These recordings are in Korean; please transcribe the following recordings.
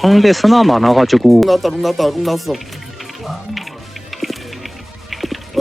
상대 스나 많아가지고. 롱 나왔다 롱 나왔다 롱 나왔어. 아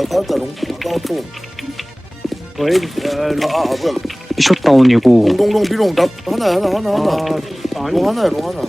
나왔다 롱. 나왔어 어 에이비 아, 아아 아, 뭐야. 숏다운이고. 롱롱롱 비롱. 나 하나야 하나 하나 하나. 아, 아니. 롱 하나야 롱 하나.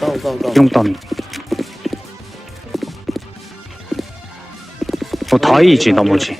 다운 다운 다운. 비룡다운 어 다이지 나머지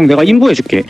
형 내가 인부해 줄게.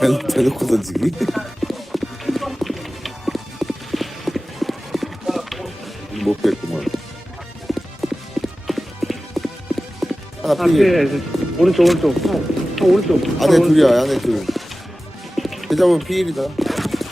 대- 대놓고 던지기? 못 뺐구만. 필 앞에 오른쪽 오른쪽. 형, 형 오른쪽. 안에 둘이야 안에 둘. 대잡은 피일이다.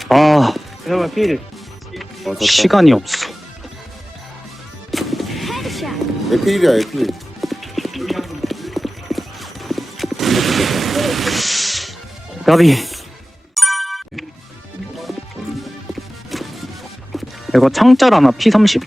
아 잠깐만 피해 어, 졌다. 시간이 없어. 에필이야 에필 가비. 이거 창짤 하나 P30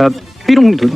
야 삐롱도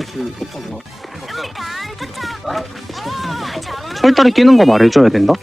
철다리 끼는 거 말해줘야 된다?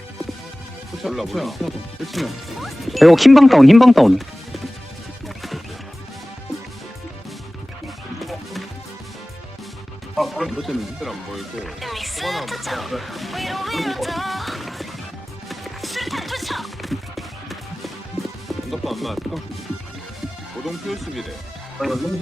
몰라 몰라 이거 흰방 다운 흰방 다운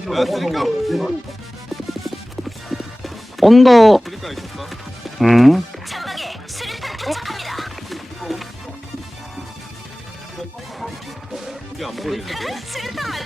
이야마 팔까 언더.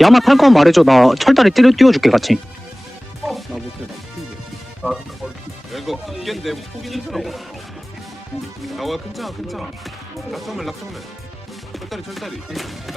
야마 탈 건 말해줘. 나 철다리 뛰어 띄워줄게 같이. 나 못해 나. 야 이거 깊겠는데 포기는 들어 야 와 큰창 큰창 락정면 락정면 철다리 철다리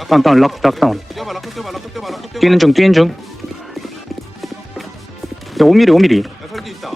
다운 다운 락 락다운 뛰어봐 락커 뛰어봐 락커 뛰어봐 락커 뛰어봐 뛰는 중 뛰는 중 야 5mm 5mm 야 설디 있다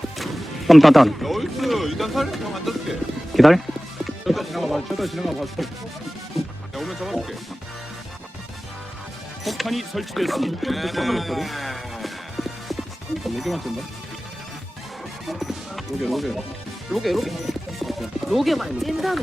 다운 다운 다운 너이스 일단 살형 앉아줄게 기다려 지나가 봐 쳐다 지나가 봐 야 오면 잡아줄게 폭탄이 설치됐습니다. 여기만 뜬다 여기 여기 로게 로게. 로게만 찐다네.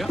야?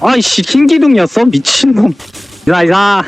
아이씨 흰기둥이었어? 미친놈. 나이사.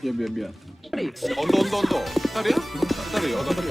미안 미안 미안. 언더 언더 언더. 딸이야? 딸이 여덟 딸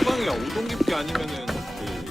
후방이야. 우동 깊게 아니면은 그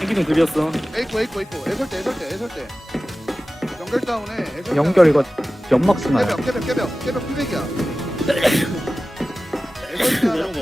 땡기둥 그렸어. 에이코 에이코 에이코. 애설 때 애설 때 애설 때 연결 다운에 애설 연결 이거 연막 스나야 깨벽 깨벽 깨벽 깨벽 피백이야 애설 때 하나 이런 거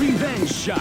리벤지 샷.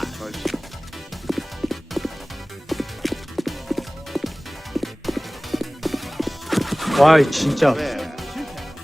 와이 진짜 네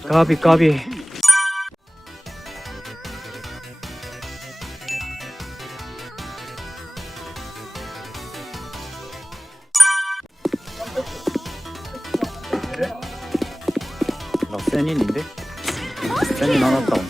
까비 까비 나 세닌인데? 세닌 하나 다운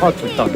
아둘 다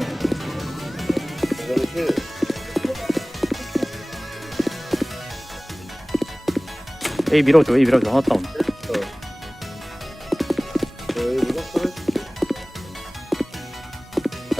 A 밀어줘 A 밀어줘. 하나 다운.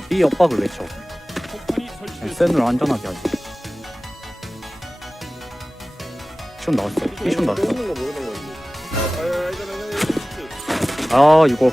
B 엇박을 외쳐? 폭탄이. 센을 안전하게 하지. 슛 나왔어. B슛 나왔어. 아 이거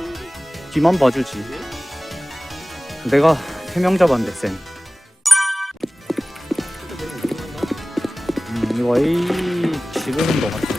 뒤만 봐주지. 내가 세 명 잡았는데 센. 음, 이거 A 지르는 거 같아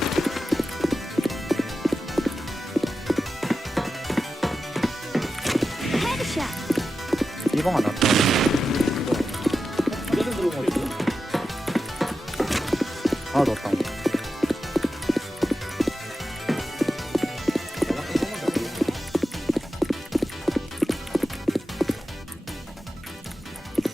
하나 더 다운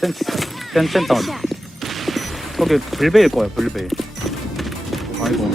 센, 센, 센 다운. 거기 불배일 거야 불배 아이고.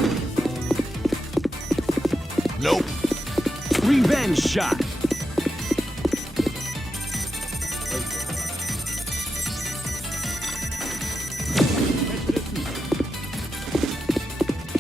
리벤지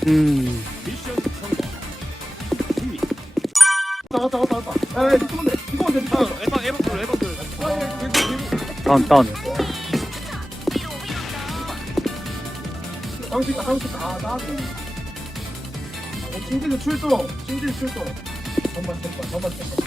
음 진진이 출동 진진이 출동 잠만 잠만 잠만 잠만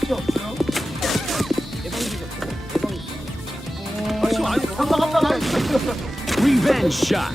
필요 없어요? 리벤지 샷.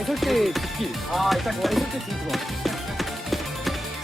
애설 때 뒷길. 아 일단 어, 애설 때 뒷길.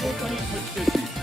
폭탄이 설치됐습니다.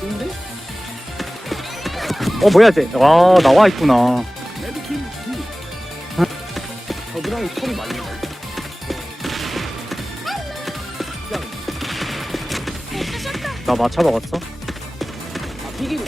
좋은데? 어 뭐야 쟤 와 나와 있구나 승리. 저그랑이 털이 많이 나. 나 마차 먹었어 아, 피기고,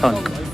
같은데?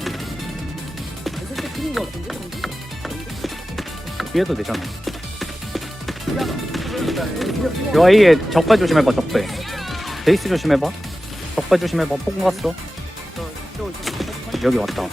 뒤에도 되잖아 요 A에 적발 조심해봐 적배 베이스 조심해봐 적발 조심해봐 폭 갔어 여기 왔다?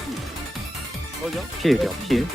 필이야 필.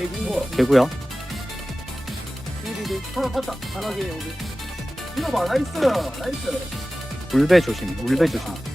개구야 물배 조심 물배 조심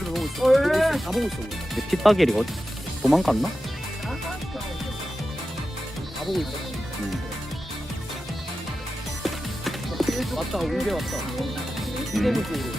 그래 보고 있어. 보고 있어. 다 보고 있어. 오늘. 이게 피따길이거든 도망갔나? 다 보고 있어. 음. 맞다. 울게 왔다. 음. 대문 쪽으로.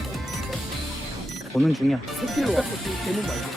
보는 중이야 새킬로 왔어. 대문 말고.